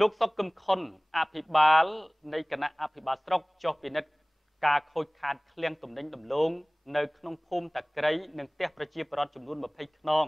លោកសុកកឹមខុនអភិបាលនៃគណៈអភិបាលស្រុកចុះពិនិត្យការខូចខាតឃ្លាំងទំនិញដំឡូងនៅក្នុងភូមិតាក្រៃនិងផ្ទះប្រជាពលរដ្ឋចំនួន20ខ្នង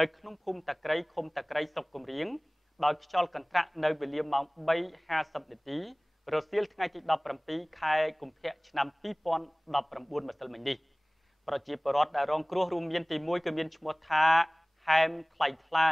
នៅក្នុងភូមិតាក្រៃឃុំតាក្រៃស្រុកគំរៀងដោយខ្យល់កន្ត្រាក់នៅវេលាម៉ោង3:50នាទីរសៀលថ្ងៃទី17ខែកុម្ភៈឆ្នាំ2019ម្សិលមិញនេះប្រជាពលរដ្ឋដែលរងគ្រោះរួមមានទី1គឺមានឈ្មោះថាហែមថ្លៃថ្លា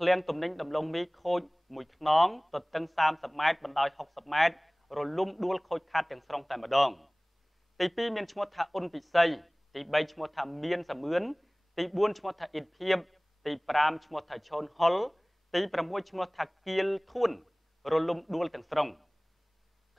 ឃ្លាំងទំនិញដំឡូងមីខូចមួយខ្នងទទឹង30ម៉ែត្របណ្ដោយ60ម៉ែត្ររលំដួលខូចខាតទាំងស្រុងតែម្ដង ទី2មានឈ្មោះថាអ៊ុនពិសីទី3ឈ្មោះថាមានសមឿនទី4ឈ្មោះថាអ៊ីតភៀបទី5ឈ្មោះថាឈូនហុលទី6ឈ្មោះថាគៀលធួនរលំដួលទាំងស្រុង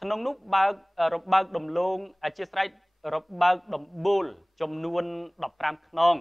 ក្នុងនោះបើករបើកដំឡូងអធិស្ឋ័យរបើកដំបូលចំនួន15ខ្នង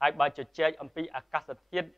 ហើយបើជជែកអំពីអាកាសធាតុ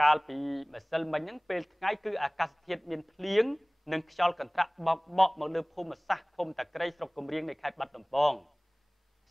កាលពីម្សិលមិញហ្នឹងពេលថ្ងៃគឺអាកាសធាតុមានភ្លៀងនិងខ្យល់កន្ត្រាក់បក់បក់មកលើភូមិសាស្ត្រភូមិតាក្រៃស្រុកគំរៀងនៃខេត្តបាត់ដំបង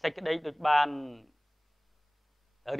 សេចក្តីដូចបាន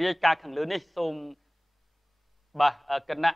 រាយការណ៍ខាងលើនេះសូមបាទគណៈ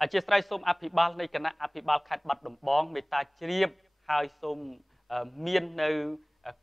អធិស្ឋានសូមអភិបាលនៃគណៈអភិបាលខេត្តបាត់ដំបងមេត្តាជ្រាបហើយសូមមាននៅ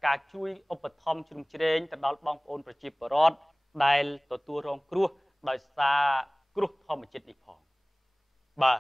ការជួយឧបត្ថម្ភជ្រោមជ្រែងទៅដល់បងប្អូនប្រជាពលរដ្ឋដែលទទួលរងគ្រោះ ដោយសារគ្រោះធម្មជាតិនេះផងបាទ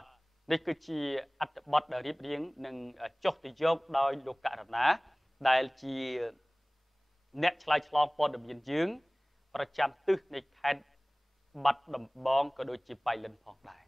នេះគឺជាអត្ថបទដែលរៀបរៀងនិងចុះទៅយកដោយលោកករណា ដែលជាអ្នកឆ្លើយឆ្លងព័ត៌មានយើង ប្រចាំទិសនៃខេត្តបាត់ដំបងក៏ដូចជាបៃលិនផងដែរ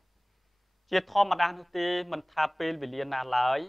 ជាធម្មតានោះទេមិនថាពេលវេលាណាឡើយ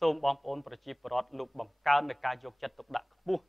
សូមបងប្អូនប្រជាពលរដ្ឋលោកបង្កើននៃការយកចិត្តទុកដាក់ខ្ពស់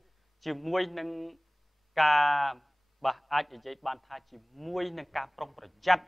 ជាមួយនឹងការ បាទអាចនិយាយបានថាជាមួយនឹងការប្រុងប្រយ័ត្ន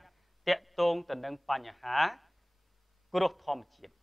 តាក់ទងទៅនឹងបញ្ហាគ្រោះធម្មជាតិ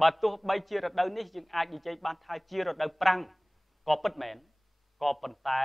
បើទោះបីជារដូវនេះយើងអាចនិយាយបានថាជារដូវប្រាំងក៏ពិតមែនក៏ប៉ុន្តែ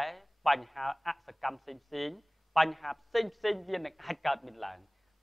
បញ្ហាអសកម្មផ្សេងផ្សេងបញ្ហាផ្សេងផ្សេងវានឹងអាចកើតមានឡើង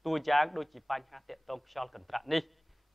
តួយ៉ាងដូចជាបញ្ហាតាក់ទងខ្យល់កន្ត្រាក់នេះ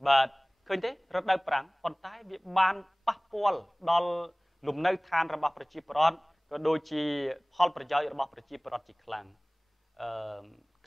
បាទឃើញទេរដូវប្រាំងប៉ុន្តែវាបានប៉ះពាល់ដល់លំនៅឋានរបស់ប្រជាពលរដ្ឋ ក៏ដូចជាផលប្រយោជន៍របស់ប្រជាពលរដ្ឋជាខ្លាំងអឺ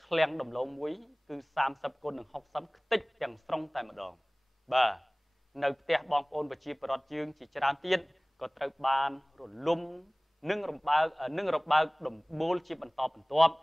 ឃ្លាំងដំឡូងមួយ គឺ30គុណនឹង60ខ្ទេចទាំងស្រុងតែម្ដង បាទនៅផ្ទះបងប្អូនប្រជាពលរដ្ឋយើងជាច្រើនទៀតក៏ត្រូវបានរលំនិងរំបើកនិងរបើកដំបូលជាបន្តបន្ទាប់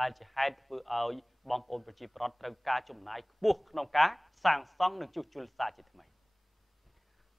ដែលជាហេតុធ្វើឲ្យបងប្អូនប្រជាពលរដ្ឋត្រូវការចំណាយខ្ពស់ក្នុងការសាងសង់និងជួសជុលសារជាថ្មី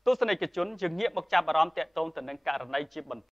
ទស្សនិកជនយើងងាកមកចាប់អារម្មណ៍តាក់ទងទៅនឹងករណីជាបន្ត